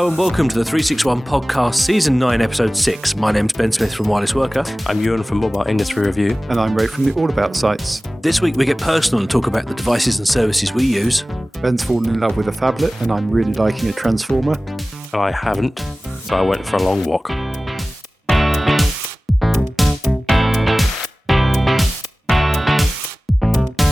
Hello and welcome to the 361 podcast, season 9, episode 6. My name's Ben Smith from Wireless Worker. I'm Ewan from Mobile Industry Review. And I'm Rafe from the All About sites. This week we get personal and talk about the devices and services we use. Ben's fallen in love with a phablet, and I'm really liking a transformer. And I haven't, so I went for a long walk.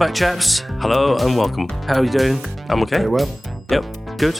Back, chaps. Hello and welcome. How are you doing? I'm okay. Very well. Yep. Good.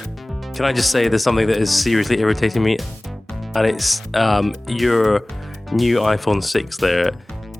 Can I just say there's something that is seriously irritating me, and it's um, your new iPhone 6 there,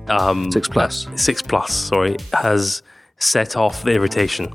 um, 6 Plus. 6 Plus, sorry, has set off the irritation.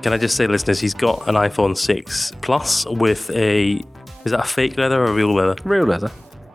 Can I just say, listeners, he's got an iPhone 6 Plus with a is that a fake leather or a real leather? Real leather.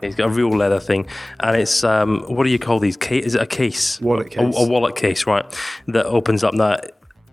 He's got a real leather thing, and it's um, what do you call these? Case? Is it a case? Wallet case. A, a wallet case, right? That opens up. That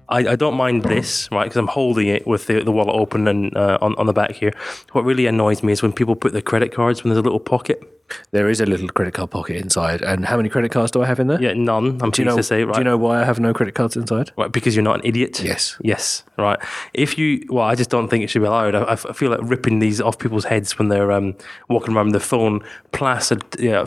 I, I don't mind this, right? Because I'm holding it with the, the wallet open and uh, on on the back here. What really annoys me is when people put their credit cards when there's a little pocket. There is a little credit card pocket inside. And how many credit cards do I have in there? Yeah, none. I'm Do you pleased know, to say, right? do you know why I have no credit cards inside? Right, because you're not an idiot. Yes. Yes. Right. If you, well, I just don't think it should be allowed. I, I feel like ripping these off people's heads when they're um, walking around with their phone plastered, you know,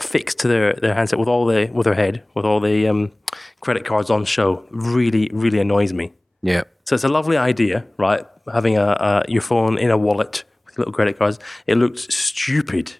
fixed to their, their handset with all the with their head with all the um, credit cards on show. Really, really annoys me. Yeah. So it's a lovely idea, right? Having a, a your phone in a wallet with little credit cards. It looks stupid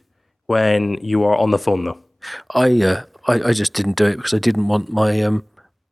when you are on the phone, though. I, uh, I I just didn't do it because I didn't want my um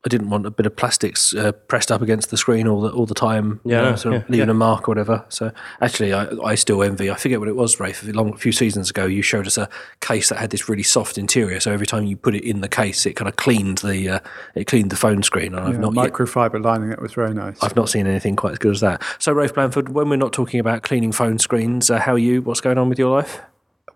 I didn't want a bit of plastics uh, pressed up against the screen all the all the time. you Yeah, know, no, sort of yeah, leaving yeah. a mark or whatever. So actually, I, I still envy. I forget what it was, Rafe. A long a few seasons ago, you showed us a case that had this really soft interior. So every time you put it in the case, it kind of cleaned the uh, it cleaned the phone screen. And I've Yeah, not yet, microfiber lining, that was very nice. I've not seen anything quite as good as that. So Rafe Blanford, when we're not talking about cleaning phone screens, uh, how are you? What's going on with your life?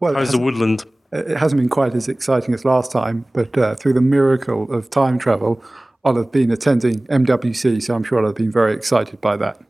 Well, it How's the hasn't, woodland? it hasn't been quite as exciting as last time, but uh, through the miracle of time travel, I'll have been attending MWC, so I'm sure I'll have been very excited by that.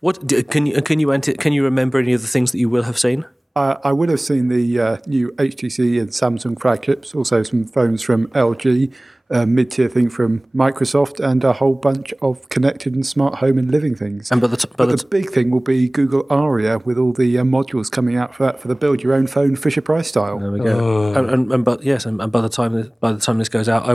What can you can you ante- can you remember any of the things that you will have seen? Uh, I would have seen the uh, new HTC and Samsung flagships, also some phones from LG, a mid-tier thing from Microsoft, and a whole bunch of connected and smart home and living things. And by the t- by but the the big thing will be Google Ara with all the uh, modules coming out for that for the build your own phone Fisher Price style. There we go. And, and, and but yes, and, and by the time by the time this goes out, I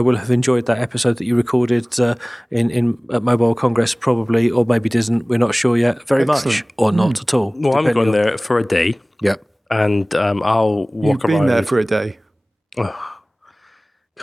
will have enjoyed that episode that you recorded uh, in in at Mobile Congress, probably, or maybe didn't. We're not sure yet. Very much, or not at all. Well, I'm depending going on- there for a day, Yep. and um, I'll walk You've been around. there for a day.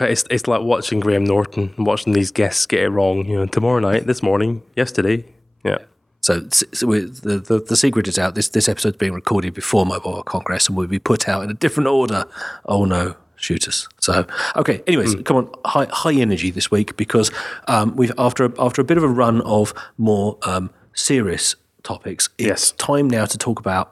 It's, it's like watching Graham Norton, watching these guests get it wrong. You know, tomorrow night, this morning, yesterday. Yeah. So, so we the, the the secret is out. This this episode's being recorded before Mobile Congress and will be put out in a different order. Oh no, shooters. So okay. Anyways, come on, high high energy this week because um, we've after a, after a bit of a run of more um, serious topics. It's Yes. time now to talk about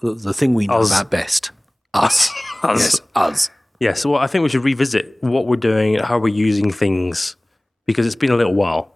the, the thing we know Us. about best. Us. yes, us. Yes. Well, I think we should revisit what we're doing, how we're using things, because it's been a little while.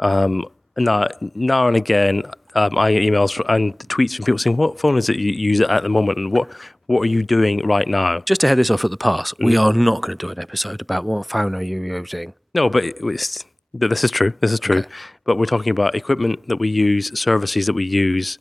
Um, now, now and again, um, I get emails fr- and tweets from people saying, "What phone is it you use at the moment, and what what are you doing right now?" Just to head this off at the pass, we are not going to do an episode about what phone are you using. No, but it- it's, this is true. This is true. But we're talking about equipment that we use, services that we use,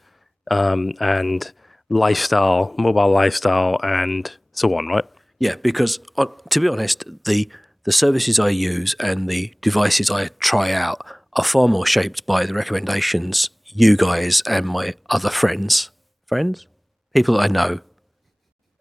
um, and lifestyle, mobile lifestyle, and so on. Right? Yeah, because uh, to be honest, the the services I use and the devices I try out are far more shaped by the recommendations you guys and my other friends, friends, people that I know,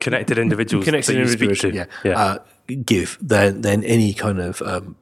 Connected individuals. connected that you speak individuals, to. yeah, Uh, give than than any kind of um,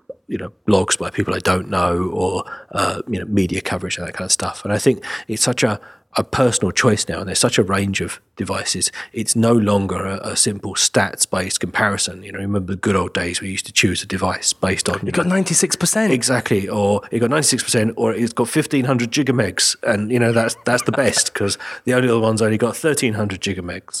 you know blogs by people I don't know or uh, you know media coverage and that kind of stuff. And I think it's such a a personal choice now, and there's such a range of devices. It's no longer a, a simple stats-based comparison. You know, remember the good old days we used to choose a device based on you Got ninety six percent. exactly, or it got 96%, or it's got 1500 gigamegs, and you know that's that's the best because the only other one's only got 1300 gigamegs.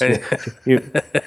you,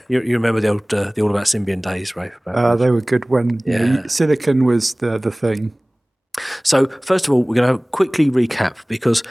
you, you remember the old uh, the all about Symbian days, right? Uh, they were good when you know, Yeah. silicon was the the thing. So first of all, we're going to quickly recap because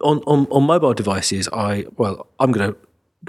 on, on, on mobile devices, I well, I'm going to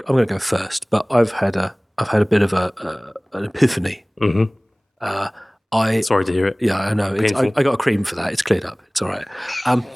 I'm going to go first, but I've had a I've had a bit of a, a an epiphany. Mm-hmm. Uh, I Sorry to hear it. yeah, I know. It's, I, Painful. I got a cream for that. It's cleared up. It's all right. Um,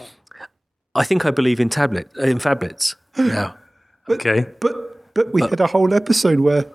I think I believe in tablet in phablets. Yeah. Okay. But but we had a whole episode where.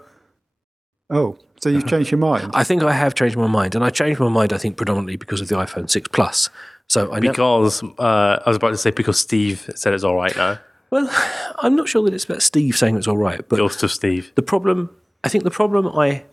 Oh, so you've changed your mind? I think I have changed my mind, and I changed my mind. I think predominantly because of the iPhone six Plus. So I. Because uh, I was about to say because Steve said it's all right now. well, I'm not sure that it's about Steve saying it's all right, but Ghost of Steve. the problem I think the problem I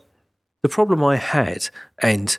the problem I had and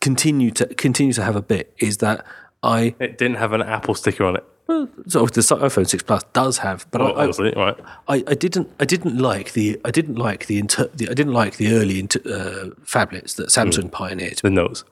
continue to continue to have a bit is that I It didn't have an Apple sticker on it. well, so the iPhone six Plus does have, but Well, I, I, obviously, right. I, I didn't I didn't like the I didn't like the, inter, the I didn't like the early inter, uh, phablets that Samsung pioneered The nose.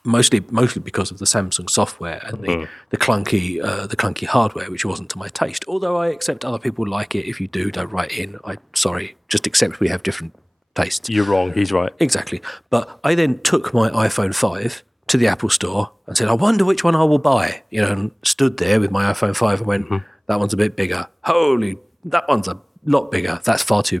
Mostly mostly because of the Samsung software and the, the clunky uh, the clunky hardware, which wasn't to my taste. Although I accept other people like it. If you do, don't write in. I sorry, just accept we have different tastes. You're wrong. He's right. Exactly. But I then took my iPhone five to the Apple store and said, I wonder which one I will buy. You know, and stood there with my iPhone five and went, that one's a bit bigger. Holy, that one's a lot bigger. That's far too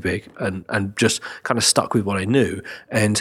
big. And and just kind of stuck with what I knew. And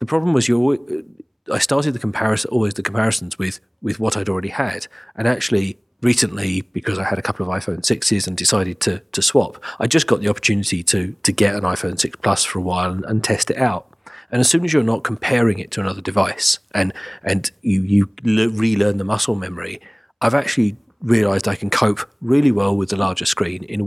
the problem was you I started the comparison always the comparisons with with what I'd already had. And actually recently because I had a couple of iPhone 6s and decided to to swap, I just got the opportunity to to get an iPhone 6 Plus for a while and, and test it out. And as soon as you're not comparing it to another device and and you you le- relearn the muscle memory, I've actually realized I can cope really well with the larger screen in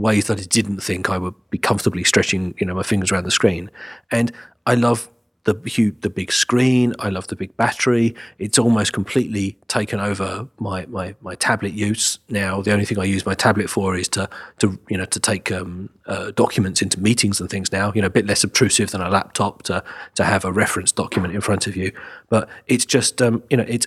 ways that I didn't think I would be comfortably stretching, you know, my fingers around the screen. And I love the huge, the big screen. I love the big battery. It's almost completely taken over my, my, my tablet use now. The only thing I use my tablet for is to to you know to take um, uh, documents into meetings and things now. You know, a bit less obtrusive than a laptop to to have a reference document in front of you. But it's just um, you know it's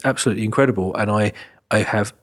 absolutely incredible, and I I have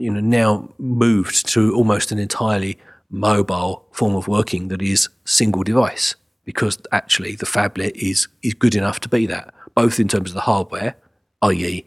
you know now moved to almost an entirely mobile form of working that is single device because actually the phablet is is good enough to be that both in terms of the hardware i.e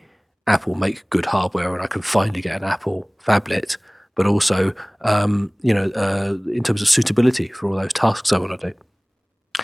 apple make good hardware and i can finally get an apple phablet but also um, you know uh, in terms of suitability for all those tasks i want to do.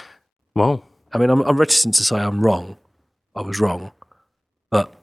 Well, i mean I'm, I'm reticent to say i'm wrong. I was wrong. But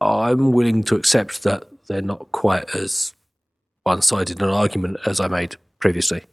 i'm willing to accept that they're not quite as one-sided an argument as i made previously.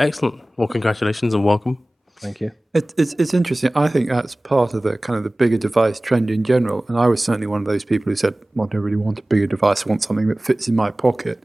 excellent. Well, congratulations and welcome. Thank you It, it's, it's interesting. I think that's part of the kind of the bigger device trend in general. And I was certainly one of those people who said, well, I don't really want a bigger device. I want something that fits in my pocket.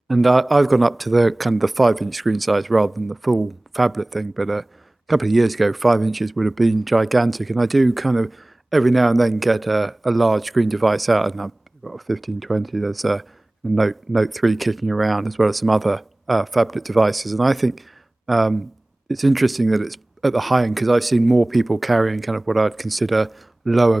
And I, I've gone up to the kind of the five inch screen size rather than the full phablet thing. But uh, a couple of years ago, five inches would have been gigantic. And I do kind of every now and then get a, a large screen device out. And I've got a 1520. There's a Note Note 3 kicking around, as well as some other uh, phablet devices. And I think um, it's interesting that it's at the high end because I've seen more people carrying kind of what I'd consider lower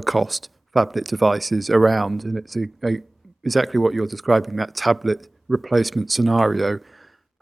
cost phablet devices around, and it's a, a, exactly what you're describing that tablet replacement scenario.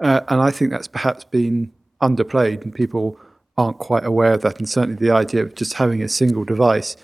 Uh, and I think that's perhaps been underplayed, and people aren't quite aware of that. And certainly the idea of just having a single device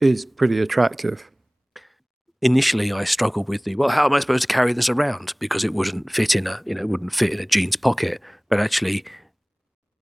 is pretty attractive. initially I struggled with the well, how am I supposed to carry this around because it wouldn't fit in a you know it wouldn't fit in a jeans pocket. But actually,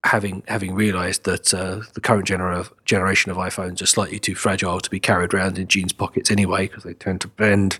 having having realised that uh, the current genera- generation of iPhones are slightly too fragile to be carried around in jeans pockets anyway because they tend to bend,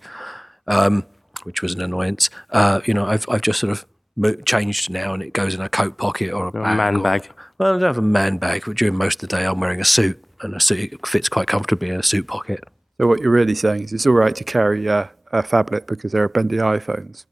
um, which was an annoyance. Uh, you know, I've I've just sort of mo- changed now, and it goes in a coat pocket or a, bag man or- bag. Well, I don't have a man bag, but during most of the day, I'm wearing a suit, and a suit fits quite comfortably in a suit pocket. So what you're really saying is it's all right to carry uh, a phablet because there are bendy iPhones.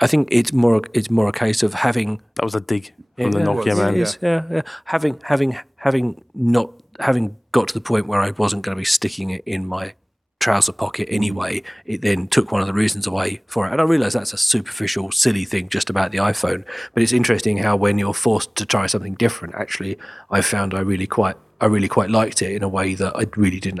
I think it's more it's more a case of having That was a dig from the Nokia it man. It is, yeah, yeah. Having having having not having got to the point where I wasn't going to be sticking it in my trouser pocket anyway, it then took one of the reasons away for it. And I realise that's a superficial, silly thing just about the iPhone. But it's interesting how when you're forced to try something different, actually, I found I really quite I really quite liked it in a way that I really didn't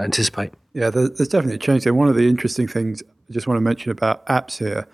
anticipate. Yeah, there's definitely a change there. One of the interesting things I just want to mention about apps here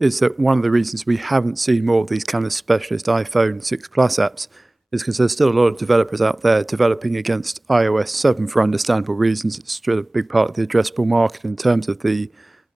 is that one of the reasons we haven't seen more of these kind of specialist iPhone 6 Plus apps is because there's still a lot of developers out there developing against iOS 7 for understandable reasons. It's still a big part of the addressable market in terms of the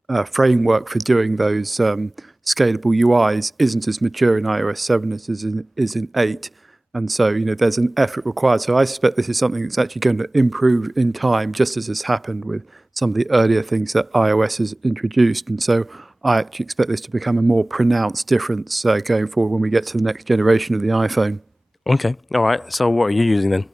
uh, framework for doing those um, scalable UIs isn't as mature in iOS 7 as it is in, is in 8. And so, you know, there's an effort required. So I suspect this is something that's actually going to improve in time, just as has happened with some of the earlier things that iOS has introduced. And so I actually expect this to become a more pronounced difference uh, going forward when we get to the next generation of the iPhone. Okay. All right. So what are you using then?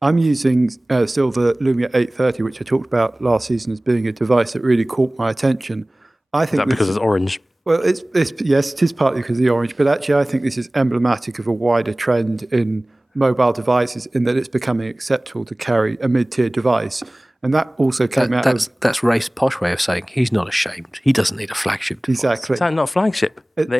I'm using uh, still the Lumia 830, which I talked about last season as being a device that really caught my attention. I think that because it's orange? Well, it's, it's yes, it is partly because of the orange, but actually, I think this is emblematic of a wider trend in mobile devices in that it's becoming acceptable to carry a mid-tier device, and that also came That, out that's of that's Rafe's posh way of saying he's not ashamed. He doesn't need a flagship device. exactly. Is that not flagship? The it-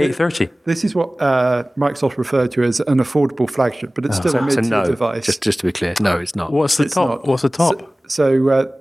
830. This is what uh, Microsoft referred to as an affordable flagship, but it's still a So mid-tier no, device. just just to be clear, no, it's not. What's the It's top? not. What's the top? So uh,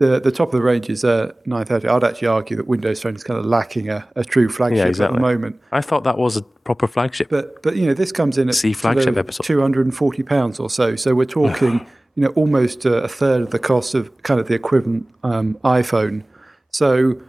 the the top of the range is uh, 930. I'd actually argue that Windows Phone is kind of lacking a, a true flagship yeah, at the moment. I thought that was a proper flagship. But but you know this comes in at See flagship episode. 240 pounds or so. So we're talking you know almost a, a third of the cost of kind of the equivalent um, iPhone. So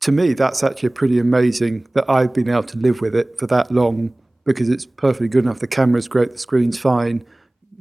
to me that's actually pretty amazing that I've been able to live with it for that long because it's perfectly good enough. The camera's great, the screen's fine,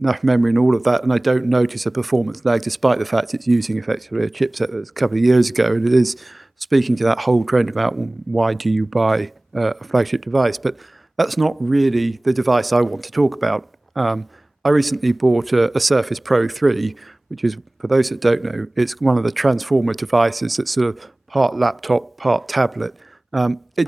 enough memory and all of that, and I don't notice a performance lag despite the fact it's using effectively a chipset that's a couple of years ago, and it is speaking to that whole trend about why do you buy uh, a flagship device, but that's not really the device I want to talk about. Um, I recently bought a, a Surface Pro 3, which is, for those that don't know, it's one of the transformer devices that's sort of part laptop, part tablet. Um, it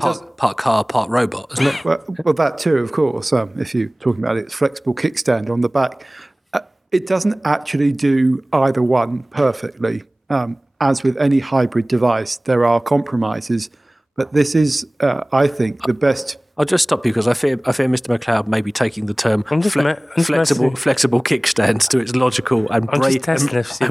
does, part, part car, part robot, isn't it? well, well, that too, of course. Um, if you're talking about it, it's flexible kickstand on the back. Uh, it doesn't actually do either one perfectly. Um, as with any hybrid device, there are compromises, but this is, uh, I think, the best. I'll just stop you because I fear I fear Mr. MacLeod may be taking the term fle- ma- flexible messing. flexible kickstand to its logical and, I'm just break, testing and, if- see if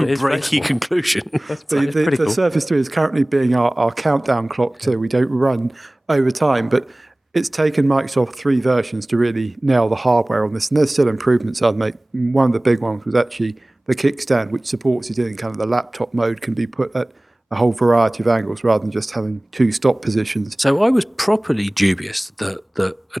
and it is breaky flexible. conclusion. The, the, pretty the cool. Surface 3 is currently being our, our countdown clock too. We don't run over time, but it's taken Microsoft three versions to really nail the hardware on this. And there's still improvements I'd make. One of the big ones was actually the kickstand, which supports it in kind of the laptop mode, can be put at a whole variety of angles rather than just having two stop positions. So I was properly dubious that that a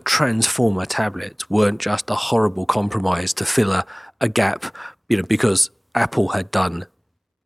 transformer tablets weren't just a horrible compromise to fill a, a gap, you know, because Apple had done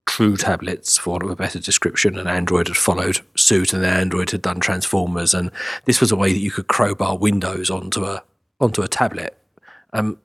true tablets, for want of a better description, and Android had followed suit, and then Android had done transformers, and this was a way that you could crowbar Windows onto a onto a tablet. Um,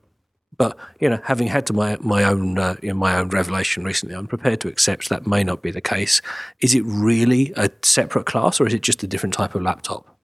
but you know, having had to my my own uh, you know, my own revelation recently, I'm prepared to accept that may not be the case. Is it really a separate class, or is it just a different type of laptop?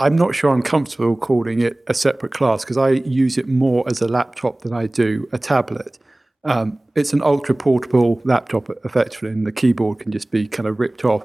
I'm not sure I'm comfortable calling it a separate class because I use it more as a laptop than I do a tablet. Um, it's an ultra portable laptop effectively, and the keyboard can just be kind of ripped off.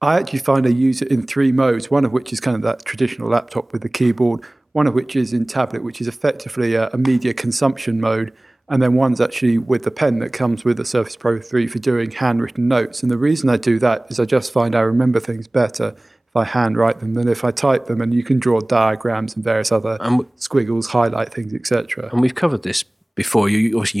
I actually find I use it in three modes, one of which is kind of that traditional laptop with the keyboard, one of which is in tablet, which is effectively a, a media consumption mode, and then one's actually with the pen that comes with the Surface Pro 3 for doing handwritten notes. And the reason I do that is I just find I remember things better if I handwrite them than if I type them, and you can draw diagrams and various other squiggles, highlight things, etc. and we've covered this before. You obviously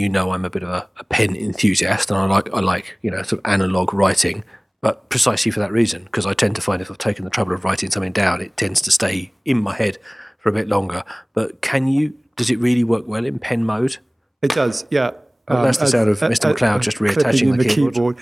you know I'm a bit of a, a pen enthusiast, and I like I like you know sort of analog writing, but precisely for that reason, because I tend to find if I've taken the trouble of writing something down, it tends to stay in my head for a bit longer. But can you? Does it really work well in pen mode? It does, yeah. Um, that's the sound of Mr. MacLeod just reattaching in the keyboard.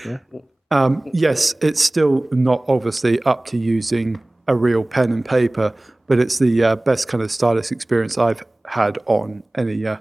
Um, yes, it's still not obviously up to using a real pen and paper, but it's the uh, best kind of stylus experience I've had on any uh,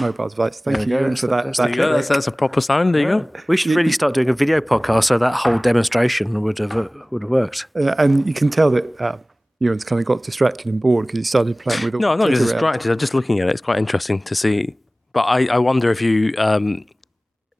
mobile device. Thank you, go. Ewan, for that. That's that There you go. That's, that's a proper sound. There you go. We should really start doing a video podcast so that whole demonstration would have uh, would have worked. Uh, and you can tell that uh, Ewan's kind of got distracted and bored because he started playing with all No, I'm not just distracted. I'm just looking at it. It's quite interesting to see. But I, I wonder if you, um,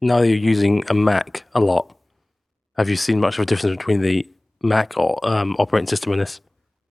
now that you're using a Mac a lot, have you seen much of a difference between the Mac or, um, operating system and this?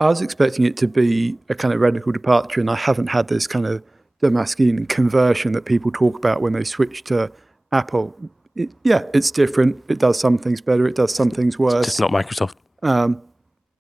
I was expecting it to be a kind of radical departure, and I haven't had this kind of Damascene conversion that people talk about when they switch to Apple. It, yeah, it's different. It does some things better. It does some things worse. It's Just not Microsoft. Um,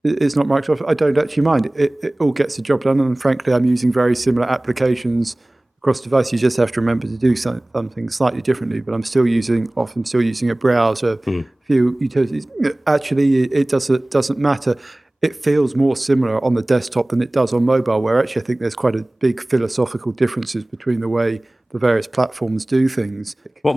it's not Microsoft. I don't actually mind. It, it all gets the job done, and frankly, I'm using very similar applications across devices. You just have to remember to do some- something slightly differently. But I'm still using, often still using a browser, a few utilities. Actually, it, it doesn't doesn't matter. It feels more similar on the desktop than it does on mobile. Where actually, I think there's quite a big philosophical differences between the way the various platforms do things. What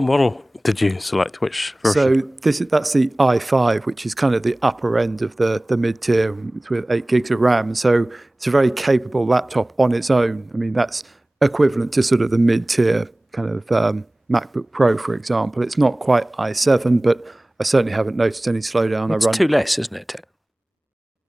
model did you select? Which version? So this is that's the i5, which is kind of the upper end of the the mid tier with eight gigs of RAM. So it's a very capable laptop on its own. I mean, that's equivalent to sort of the mid tier kind of um, MacBook Pro, for example. It's not quite i7, but I certainly haven't noticed any slowdown. It's I run two less, isn't it?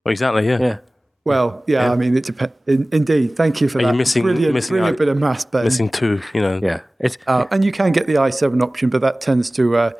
Exactly. Yeah. Yeah. well, yeah, Yeah. I mean, it depends. In, indeed, thank you for Are you that. missing- brilliant, missing brilliant out- bit of maths, Ben. Missing two. You know. Yeah. It's, Uh, and you can get the i7 option, but that tends to uh,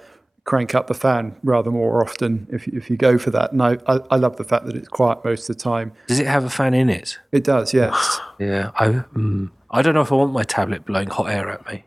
crank up the fan rather more often if you, if you go for that. And I, I, I love the fact that it's quiet most of the time. does it have a fan in it? It does, yes. Yeah. I, mm, I don't know if I want my tablet blowing hot air at me.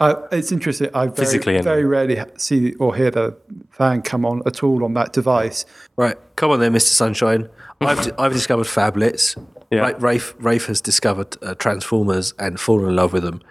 Uh, it's interesting. I very, Physically, anyway. very rarely see or hear the fan come on at all on that device. Right, come on then, Mr. Sunshine. I've, I've discovered phablets. Yeah. Right, Rafe, Rafe has discovered uh, Transformers and fallen in love with them.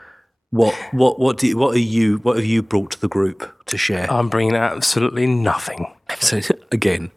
What what what do you, what are you what have you brought to the group to share? I'm bringing absolutely nothing. So, again,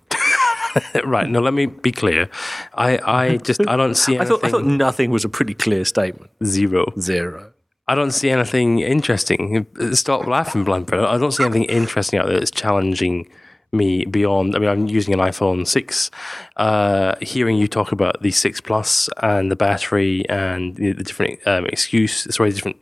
right. now, let me be clear. I, I just I don't see I anything. thought I thought nothing was a pretty clear statement. zero. Zero. I don't see anything interesting. Stop laughing, Blanford. I don't see anything interesting out there that's challenging me beyond. I mean, I'm using an iPhone 6. Uh, hearing you talk about the 6 Plus and the battery and the, the different um, excuse, sorry, different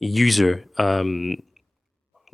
user um,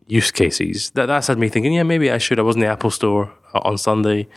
use cases, that, that's had me thinking, yeah, maybe I should. I was in the Apple Store uh, on Sunday.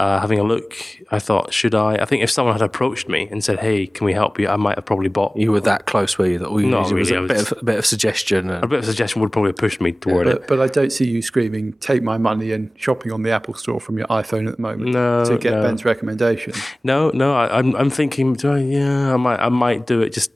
Uh, having a look, I thought, should I? I think if someone had approached me and said, "Hey, can we help you?" I might have probably bought You were that close, were you? That all you Not needed was really, a I bit of, a bit of suggestion. a bit of suggestion would probably have pushed me toward it. But, but I don't see you screaming, take my money and shopping on the Apple Store from your iPhone at the moment No, to get no. Ben's recommendation. No, no, I, I'm I'm thinking, do I, yeah, I might I might do it just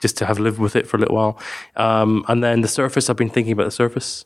just to have lived with it for a little while, um, and then the Surface. I've been thinking about the Surface,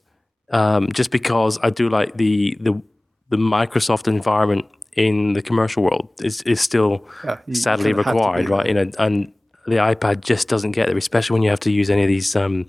um, just because I do like the the the Microsoft environment in the commercial world is is still Yeah, sadly kind of have to required, right? You know, and the iPad just doesn't get there, especially when you have to use any of these um,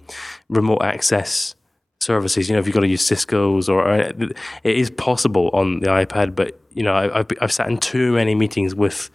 remote access services. You know, if you've got to use Cisco's or, or it is possible on the iPad, but you know, I, I've I've sat in too many meetings with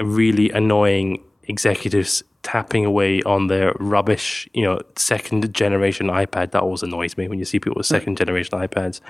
really annoying executives tapping away on their rubbish, you know, second generation iPad. That always annoys me when you see people with second generation iPads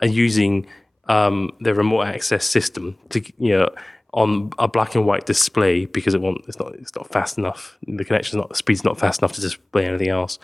and using um, their remote access system to, you know, on a black and white display because it won't, it's not, it's not fast enough. The connection's not, the speed's not fast enough to display anything else.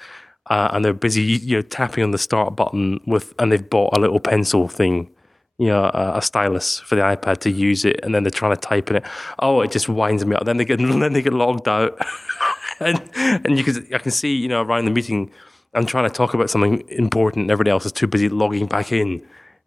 Uh, and they're busy, you know, tapping on the start button with, and they've bought a little pencil thing you know, a, a stylus for the iPad to use it, and then they're trying to type in it. Oh, it just winds me up. Then they get then they get logged out, and and you can I can see you know around the meeting, I'm trying to talk about something important, and everybody else is too busy logging back in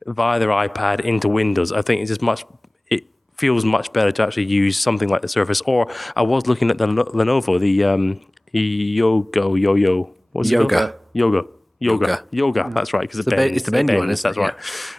via their iPad into Windows. I think it's just much. It feels much better to actually use something like the Surface. Or I was looking at the Lenovo, the um, Yogo Yo-Yo. What's it Yoga. called? Yoga. Yoga. Yoga. Yoga. That's right. Because the ben- it's the bendy one, That's isn't it? right.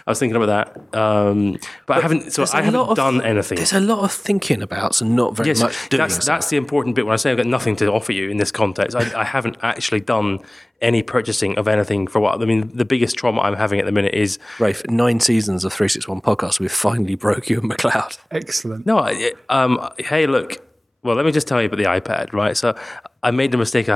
I was thinking about that, um, but, I haven't. So I haven't lot of- done anything. there's a lot of thinking about so not very Yes, much doing. that's that's the important bit. When I say I've got nothing to offer you in this context, I, I haven't actually done any purchasing of anything for what I mean. The biggest trauma I'm having at the minute is Rafe, nine seasons of 361 podcast, we've finally broke you and MacLeod. Excellent. No, I- um, hey, look. Well, let me just tell you about the iPad, right? So, I made the mistake. I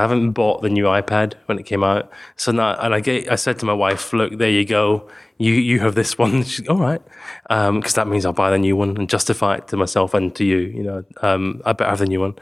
haven't bought the new iPad when it came out. So now, and I get, I said to my wife, "Look, there you go. You you have this one. She's all right, because that means I'll buy the new one and justify it to myself and to you. You know, um, I better have the new one.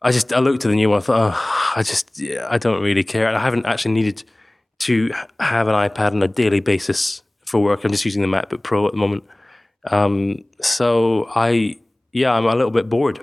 I just I looked at the new one. I thought, oh, I just yeah, I don't really care. I haven't actually needed to have an iPad on a daily basis for work. I'm just using the MacBook Pro at the moment. Um, so I, yeah, I'm a little bit bored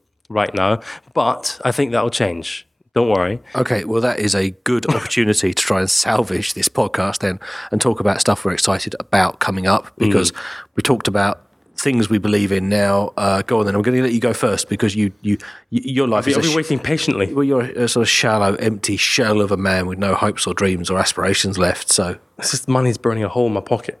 right now, but I think that'll change. Don't worry. Okay, well, that is a good opportunity to try and salvage this podcast then and talk about stuff we're excited about coming up because we talked about things we believe in now. Uh, go on then. I'm going to let you go first because you, you, y your life is I'll a be sh- waiting patiently. well, you're a sort of shallow, empty shell of a man with no hopes or dreams or aspirations left. So It's just money's burning a hole in my pocket.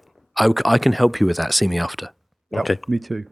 I, I can help you with that. See me after. Okay. Me too.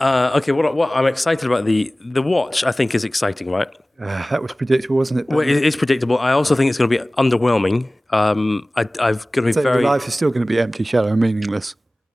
Uh, okay. What, what I'm excited about the the watch. I think is exciting, right? Uh, that was predictable, wasn't it? Ben? Well, it's predictable. I also think it's going to be underwhelming. Um, I, I've going to be so very. life is still going to be empty, shallow, and meaningless.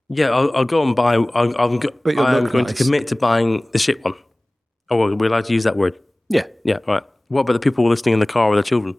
Yeah, I'll, I'll go and buy. I'll, I'm, go, But you'll I'm going nice. to commit to buying the shit one. Oh, well, we're allowed to use that word. Yeah. Yeah, right. What about the people listening in the car with their children?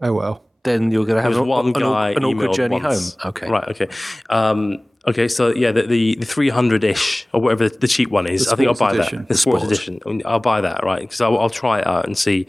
Oh well. Then you're going to have an, one guy an awkward journey once. home. Okay. Right. Okay. Um, okay. So yeah, the the, the three hundred ish or whatever the, the cheap one is. I think I'll buy edition. that. The, The sports sport. edition. I mean, I'll buy that. Right. Because I'll, I'll try it out and see.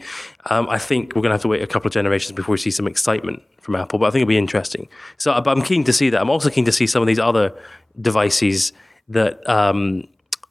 Um, I think we're gonna have to wait a couple of generations before we see some excitement from Apple, but I think it'll be interesting. So, but I'm keen to see that. I'm also keen to see some of these other devices that. Um,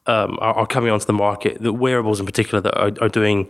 um, are, are coming onto the market, the wearables in particular that are, are doing,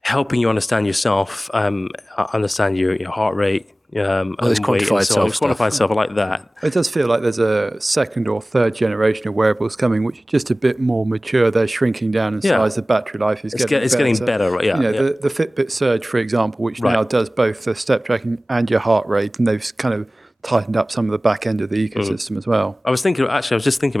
helping you understand yourself, um, understand your, your heart rate, um, this and weight and quantified so on. self stuff. Quantified self, I like that. It does feel like there's a second or third generation of wearables coming, which are just a bit more mature. They're shrinking down in Yeah. size. The battery life is It's, getting get, it's better. getting better, right? Yeah, you know, yeah. The, the Fitbit Surge, for example, which Right. now does both the step tracking and your heart rate, and they've kind of tightened up some of the back end of the Mm. ecosystem as well. I was thinking, actually, I was just thinking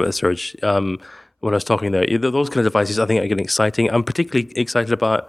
about the surge um, when I was talking there. Those kind of devices, I think, are getting exciting. I'm particularly excited about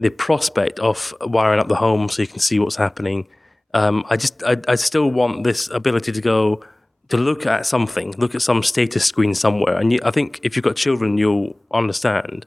the prospect of wiring up the home so you can see what's happening. Um, I just, I, I still want this ability to go to look at something, look at some status screen somewhere. And you, I think if you've got children, you'll understand.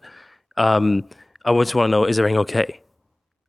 Um, I just want to know: is everything okay?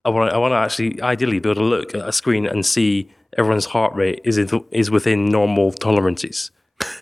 I want, I want to actually, ideally, be able to look at a screen and see everyone's heart rate is is within normal tolerances.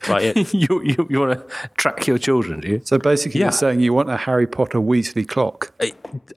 Right? It- you you, you want to track your children, do you? So basically, Yeah. you're saying you want a Harry Potter Weasley clock.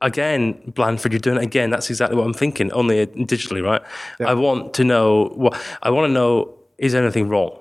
again, Blanford, you're doing it again. That's exactly what I'm thinking, only digitally, right? I want to know what I want to know is anything wrong?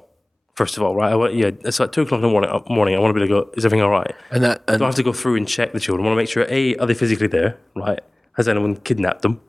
First of all, right? I want, yeah, it's like two o'clock in the morning. uh, morning I want to be able to go, is everything all right? And that I and don't have to go through and check the children. I want to make sure A, are they physically there? Right? Has anyone kidnapped them?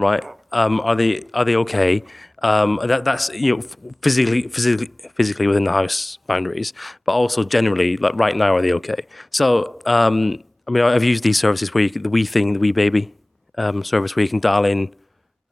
Right? Um, are they are they okay? Um, that that's you know physically physically physically within the house boundaries, but also generally like right now are they okay? So um, I mean I've used these services where you can, the Withings, the wee baby um, service where you can dial in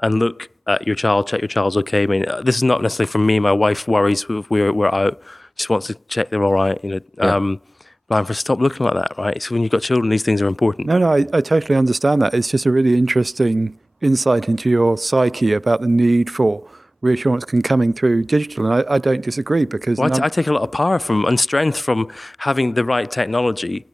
and look at your child, check your child's okay. I mean uh, this is not necessarily from me. My wife worries if we're we're out. She wants to check they're all right. You know. Um, Blanford stop looking like that, right? So when you've got children, these things are important. No, no, I, I totally understand that. It's just a really interesting insight into your psyche about the need for reassurance can coming through digital. And I, I don't disagree because Well, I, none- t- I take a lot of power from and strength from having the right technology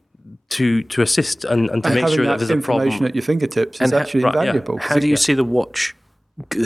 to to assist and, and to make sure that that there's a information problem. at your fingertips is And ha- actually right, yeah. how do you see the watch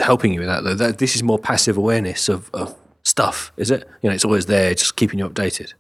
helping you with that though? That this is more passive awareness of, of stuff, is it? You know, it's always there, just keeping you updated.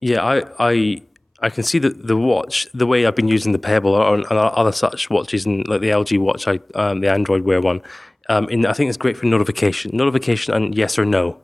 Yeah, I I I can see that the watch, the way I've been using the Pebble or, and other such watches, and like the LG watch, I um, the Android Wear one. Um, in, I think it's great for notification, notification, and yes or no.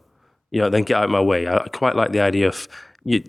You know, then get out of my way. I quite like the idea of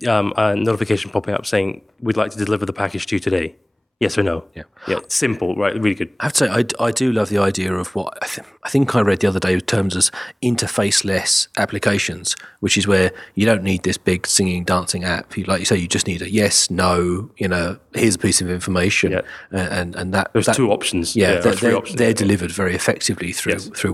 um, a notification popping up saying we'd like to deliver the package to you today. Yes or no? Yeah. yeah, simple, right? Really good. I have to say, I, I do love the idea of what I, th- I think I read the other day with terms as interface-less applications, which is where you don't need this big singing, dancing app. You, like you say, you just need a yes, no. You know, here's a piece of information, Yeah. and, and that There's that- two options. Yeah, or they're, three they're, options. they're delivered very effectively through Yes. through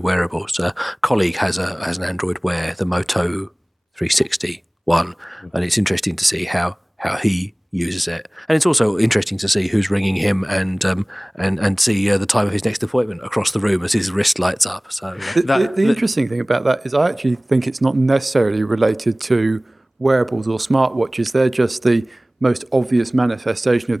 wearables. A colleague has a has an Android Wear, the Moto 360 one, mm. and it's interesting to see how how he uses it, and it's also interesting to see who's ringing him and um, and and see uh, the time of his next appointment across the room as his wrist lights up. So That- the, the interesting thing about that is I actually think it's not necessarily related to wearables or smartwatches. They're just the most obvious manifestation of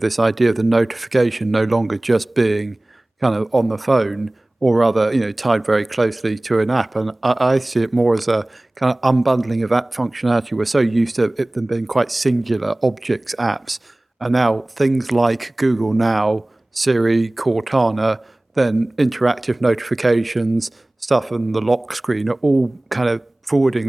this idea of the notification no longer just being kind of on the phone or rather, you know, tied very closely to an app. And I, I see it more as a kind of unbundling of app functionality. We're so used to it them being quite singular objects apps. And now things like Google Now, Siri, Cortana, then interactive notifications, stuff on the lock screen are all kind of forwarding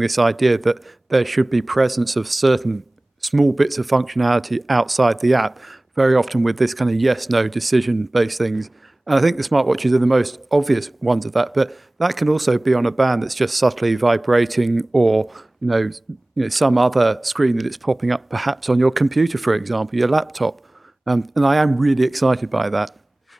this idea that there should be presence of certain small bits of functionality outside the app, very often with this kind of yes no decision based things. And I think the smartwatches are the most obvious ones of that, but that can also be on a band that's just subtly vibrating or you know, you know some other screen that it's popping up perhaps on your computer, for example, your laptop. Um, and I am really excited by that.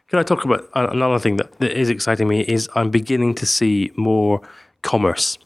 Can I talk about another thing that, that is exciting me? Is I'm beginning to see more commerce,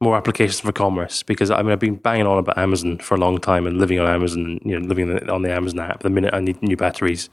more applications for commerce. Because I mean, I've been banging on about Amazon for a long time and living on Amazon, you know, living on the Amazon app. The minute I need new batteries,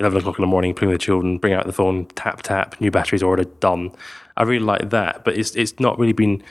eleven o'clock in the morning, putting the children, bring out the phone, tap tap, new batteries ordered, done. I really like that, but it's it's not really been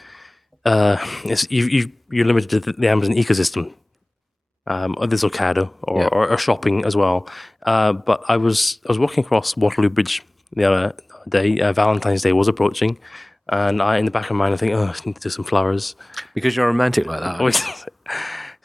uh, it's, you, you, you're limited to the, the Amazon ecosystem. Um, or there's Ocado or, Yeah. or, or shopping as well. Uh, but I was I was walking across Waterloo Bridge the other day. Uh, Valentine's Day was approaching, and I, in the back of my mind, I think, oh, I need to do some flowers. Because you're romantic like that.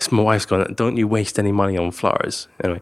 Always, it's my wife's going, don't you waste any money on flowers. Anyway,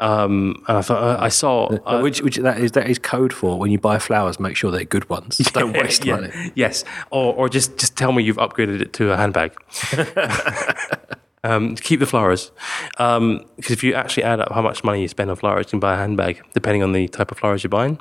um, and I thought uh, I saw Uh, which, which that is that is code for when you buy flowers, make sure they're good ones. Don't waste Yeah, money. Yes, or or just just tell me you've upgraded it to a handbag. um, keep the flowers, because if you actually add up how much money you spend on flowers, you can buy a handbag depending on the type of flowers you're buying.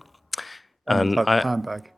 And I, handbag.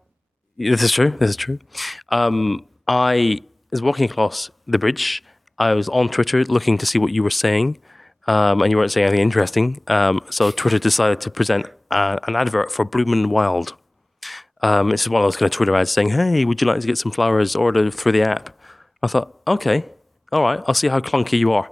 this is true. This is true. Um, I was walking across the bridge. I was on Twitter looking to see what you were saying, um, and you weren't saying anything interesting. Um, so Twitter decided to present uh, an advert for Bloom and Wild. Um, it's one of those kind of Twitter ads saying, "Hey, would you like to get some flowers ordered through the app?" I thought, okay, all right, I'll see how clunky you are.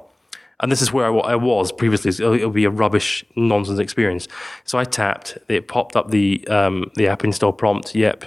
And this is where I, I was previously. It'll, it'll be a rubbish nonsense experience. So I tapped. It popped up the um, the app install prompt. Yep,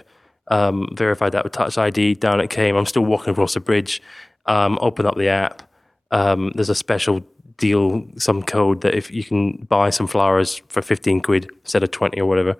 um, verified that with Touch ID. Down it came. I'm still walking across the bridge. Um, open up the app. Um, there's a special deal, some code that if you can buy some flowers for 15 quid instead of 20 or whatever.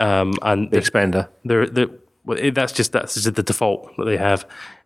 Um, and Big spender. they're, they're, well, it- that's just that's just the default that they have.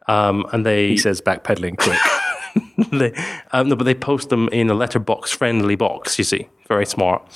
Um, and they He says backpedaling quick. they, um, no, but they post them in a letterbox friendly box. You see, very smart.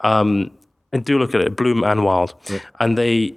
Um, and do look at it, Bloom and Wild, and they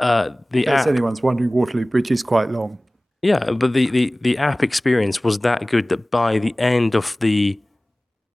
uh, the In case app. anyone's wondering, Waterloo Bridge is quite long. Yeah, but the, the, the app experience was that good that by the end of the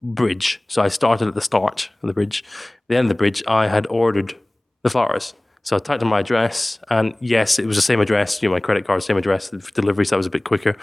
bridge, so I started at the start of the bridge, the end of the bridge, I had ordered the flowers. So I typed in my address, and yes, it was the same address, you know, my credit card, same address, the delivery, so that was a bit quicker.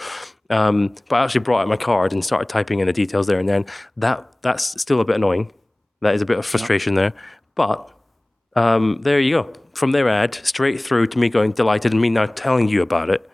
Um, but I actually brought out my card and started typing in the details there, and then that that's still a bit annoying. That is a bit of frustration there. But um, there you go. From their ad, straight through to me going delighted and me now telling you about it.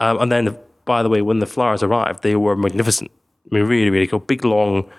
Um, and then, by the way, when the flowers arrived, they were magnificent. I mean, really, really cool. Big, long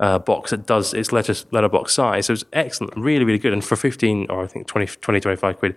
uh, box that does its letter, letterbox size. So It was excellent, really, really good. And for 15 or I think 20, 20 25 quid,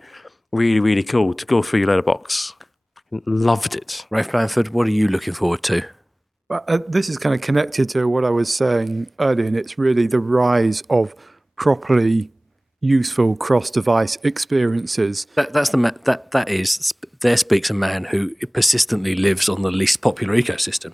really, really cool to go through your letterbox. Loved it. Rafe Blanford, what are you looking forward to? But, uh, this is kind of connected to what I was saying earlier, and it's really the rise of properly useful cross-device experiences. That, that's the ma- that that is there speaks a man who persistently lives on the least popular ecosystem.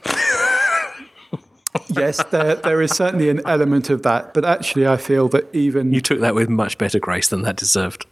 yes, there, there is certainly an element of that, but actually, I feel that even You took that with much better grace than that deserved.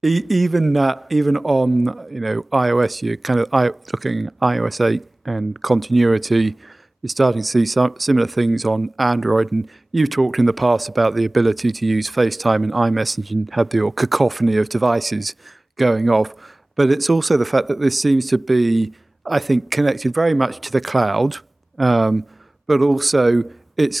E- even uh, even on you know iOS, you're kind of I, looking iOS eight and continuity. You're starting to see some similar things on Android, and you've talked in the past about the ability to use FaceTime and iMessage and have the cacophony of devices going off. But it's also the fact that this seems to be, I think, connected very much to the cloud, um, but also it's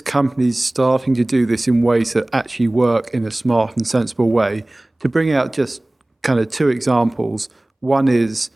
companies starting to do this in ways that actually work in a smart and sensible way. To bring out just kind of two examples, one is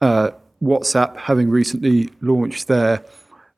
uh, WhatsApp having recently launched their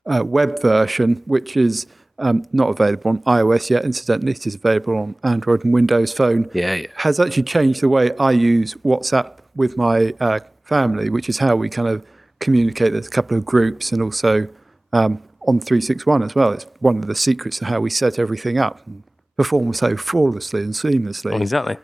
uh, web version, which is um, not available on iOS yet. Incidentally, it is available on Android and Windows Phone. Yeah, yeah. Has actually changed the way I use WhatsApp with my uh, family, which is how we kind of communicate. There's a couple of groups and also um, on 361 as well. It's one of the secrets of how we set everything up and perform so flawlessly and seamlessly Exactly.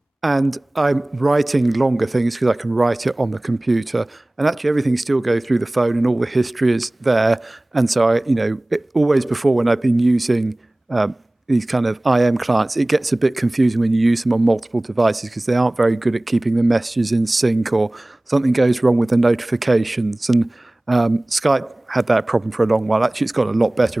And I'm writing longer things because I can write it on the computer, and actually everything still goes through the phone, and all the history is there. And so I, you know, it, always before when I've been using um, these kind of IM clients, it gets a bit confusing when you use them on multiple devices because they aren't very good at keeping the messages in sync, or something goes wrong with the notifications. And um, Skype had that problem for a long while. Actually, it's got a lot better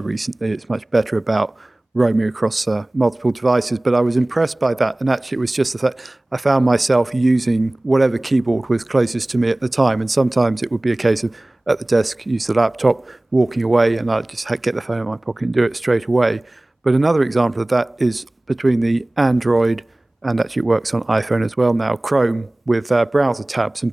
recently. It's much better about roaming across uh, multiple devices. But I was impressed by that, and actually, it was just the fact I found myself using whatever keyboard was closest to me at the time. And sometimes it would be a case of at the desk, use the laptop, walking away, and I'd just get the phone in my pocket and do it straight away. But another example of that is between the Android and actually it works on iPhone as well now, Chrome with uh, browser tabs and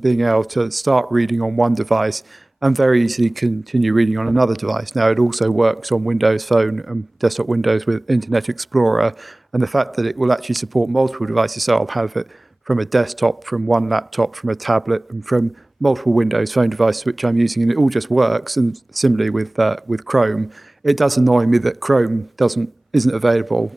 being able to start reading on one device and very easily continue reading on another device. Now, it also works on Windows Phone and desktop Windows with Internet Explorer, and the fact that it will actually support multiple devices. So I'll have it from a desktop, from one laptop, from a tablet, and from multiple Windows phone devices which I'm using, and it all just works. And similarly with uh, with Chrome, it does annoy me that Chrome doesn't isn't available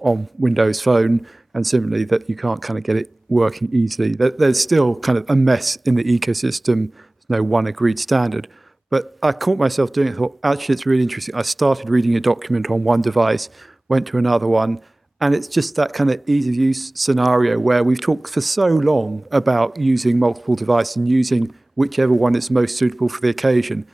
on Windows Phone, and similarly that you can't kind of get it working easily. There's still kind of a mess in the ecosystem. There's no one agreed standard. But I caught myself doing it. Thought actually, it's really interesting. I started reading a document on one device, went to another one, and it's just that kind of ease of use scenario where we've talked for so long about using multiple devices and using whichever one is most suitable for the occasion.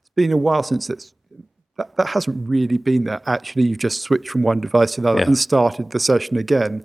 It's been a while since it's, that, that hasn't really been there. Actually, you've just switched from one device to another yeah. and started the session again.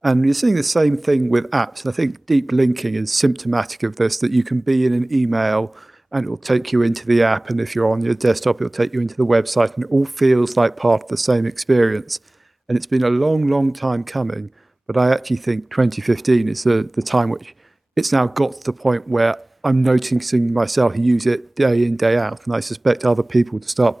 And you're seeing the same thing with apps. And I think deep linking is symptomatic of this that you can be in an email and it will take you into the app. And if you're on your desktop, it'll take you into the website. And it all feels like part of the same experience. And it's been a long, long time coming. But I actually think 2015 is the, the time which it's now got to the point where I'm noticing myself use it day in, day out. And I suspect other people to start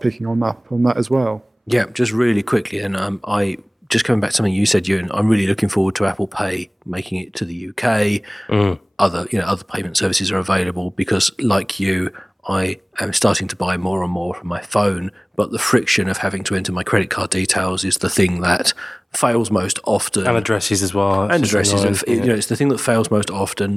picking on up on that as well. Yeah, just really quickly. And um, I just coming back to something you said, Ewan, I'm really looking forward to Apple Pay making it to the UK. Mm. Other, you know, other payment services are available because, like you, I am starting to buy more and more from my phone, but the friction of having to enter my credit card details is the thing that fails most often. And addresses as well. and addresses. Annoying, it, you know, it's the thing that fails most often.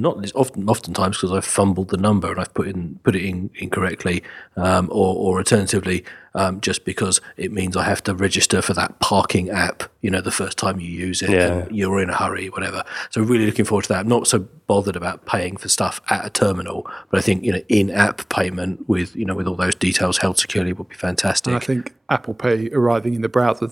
Not often, oftentimes because I've fumbled the number and I've put in put it in incorrectly, um, or, or alternatively, um, just because it means I have to register for that parking app. You know, the first time you use it, yeah. you're in a hurry, whatever. So really looking forward to that. I'm not so bothered about paying for stuff at a terminal, but I think you know, in-app payment with you know with all those details held securely would be fantastic. And I think Apple Pay arriving in the browser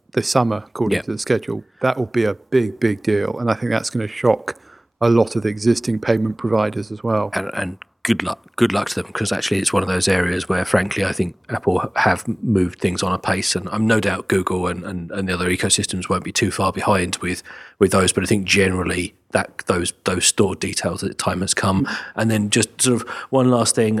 this summer, according yep. to the schedule, that will be a big, big deal, and I think that's going to shock a lot of the existing payment providers as well. And, and good luck, good luck to them because actually it's one of those areas where, frankly, I think Apple have moved things on a pace, and I'm no doubt Google and, and, and the other ecosystems won't be too far behind with with those. But I think generally that those those stored details at the time has come. And then just sort of one last thing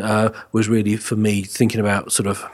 uh, was really for me thinking about sort of.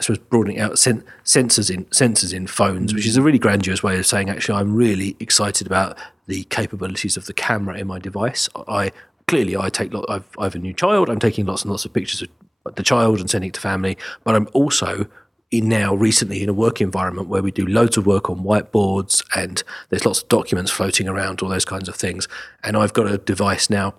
I suppose broadening out sen- sensors in sensors in phones, which is a really grandiose way of saying actually I'm really excited about the capabilities of the camera in my device. I clearly I take lot. I've, I have a new child. I'm taking lots and lots of pictures of the child and sending it to family. But I'm also in now recently in a work environment where we do loads of work on whiteboards and there's lots of documents floating around, all those kinds of things. And I've got a device now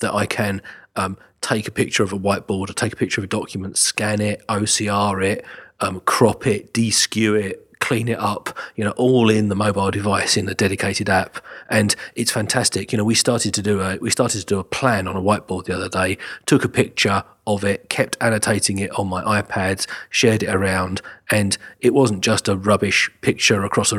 that I can um, take a picture of a whiteboard or take a picture of a document, scan it, OCR it, um, crop it, deskew it, clean it up, you know, all in the mobile device in a dedicated app. And it's fantastic. You know, we started to do a we started to do a plan on a whiteboard the other day, took a picture of it, kept annotating it on my iPads, shared it around, and it wasn't just a rubbish picture across a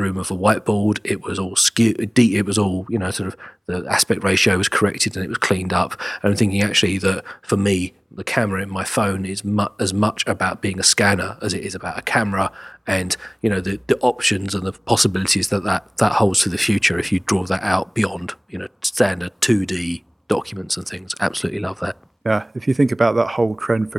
room of a whiteboard. It was all skewed. It was all you know, sort of the aspect ratio was corrected and it was cleaned up. And I'm thinking actually that for me, the camera in my phone is mu- as much about being a scanner as it is about a camera, and you know the the options and the possibilities that that that holds for the future if you draw that out beyond you know standard 2D documents and things. Absolutely love that. Yeah, if you think about that whole trend for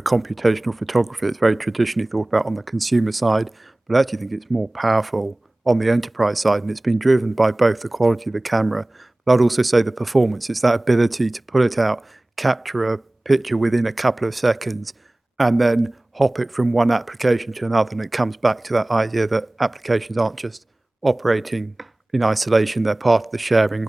computational photography, it's very traditionally thought about on the consumer side, but I actually think it's more powerful on the enterprise side, and it's been driven by both the quality of the camera, but I'd also say the performance. It's that ability to pull it out, capture a picture within a couple of seconds, and then hop it from one application to another. And it comes back to that idea that applications aren't just operating in isolation, they're part of the sharing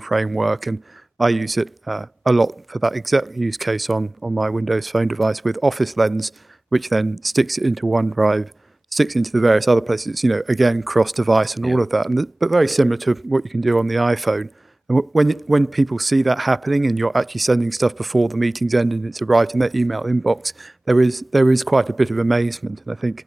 framework. And I use it uh, a lot for that exact use case on, on my Windows Phone device with Office Lens, which then sticks it into OneDrive, sticks into the various other places, you know, again, cross device and yeah. all of that. And, but very similar to what you can do on the iPhone. And when, when people see that happening and you're actually sending stuff before the meeting's end and it's arrived in their email inbox, there is, there is quite a bit of amazement. And I think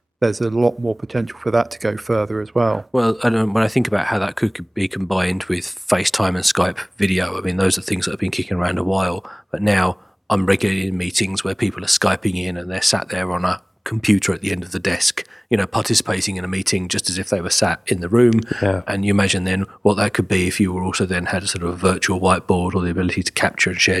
there's a lot more potential for that to go further as well. Well, and um, when I think about how that could be combined with FaceTime and Skype video, I mean, those are things that have been kicking around a while. But now I'm regularly in meetings where people are Skyping in and they're sat there on a computer at the end of the desk, you know, participating in a meeting just as if they were sat in the room. Yeah. And you imagine then what that could be if you were also then had a sort of a virtual whiteboard or the ability to capture and share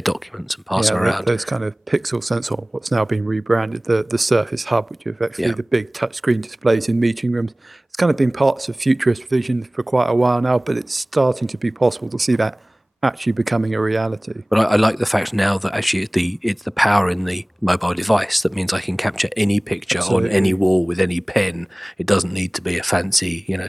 documents and pass yeah, around. Those kind of pixel sensor, what's now been rebranded, the, the Surface Hub, which are effectively yeah. the big touchscreen displays in meeting rooms. It's kind of been parts of futurist vision for quite a while now, but it's starting to be possible to see that actually becoming a reality. But I, I like the fact now that actually the it's the power in the mobile device that means I can capture any picture Absolutely. on any wall with any pen. It doesn't need to be a fancy, you know,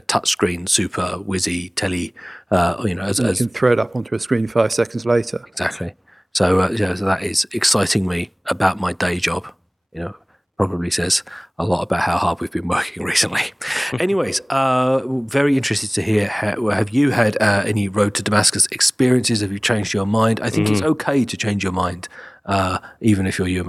touchscreen, super whizzy telly. Uh, you know, as, You as can throw it up onto a screen five seconds later. exactly. So, uh, yeah, so that is exciting me about my day job. You know, probably says a lot about how hard we've been working recently. Anyways, uh, very interested to hear. How, have you had uh, any road to Damascus experiences? Have you changed your mind? I think it's okay to change your mind, uh, even if you're Ewan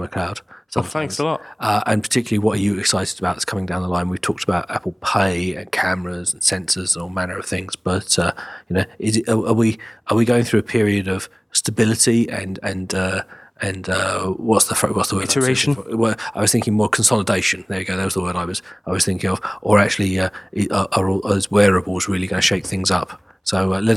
MacLeod. Oh, thanks a lot. Uh, and particularly, what are you excited about that's coming down the line? We've talked about Apple Pay and cameras and sensors and all manner of things, but uh, you know, is it, are, are we are we going through a period of stability and and uh, and uh, what's the what's the word? Iteration? Well, I was thinking more consolidation. There you go. That was the word I was I was thinking of. Or actually, uh, are, are all those wearables really going to shake things up? So uh, let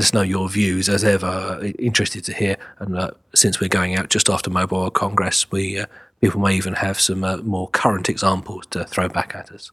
us know your views as ever. Uh, Interested to hear. And uh, since we're going out just after Mobile World Congress, we uh, people may even have some uh, more current examples to throw back at us.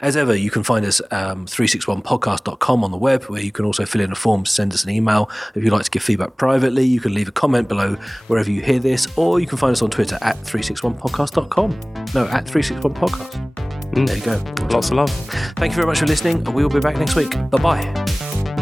As ever, you can find us um, 361podcast.com on the web, where you can also fill in a form to send us an email. If you'd like to give feedback privately, you can leave a comment below wherever you hear this, or you can find us on Twitter at 361podcast.com. No, at 361podcast. There you go. Lots of love. Thank you very much for listening. And we will be back next week. Bye bye.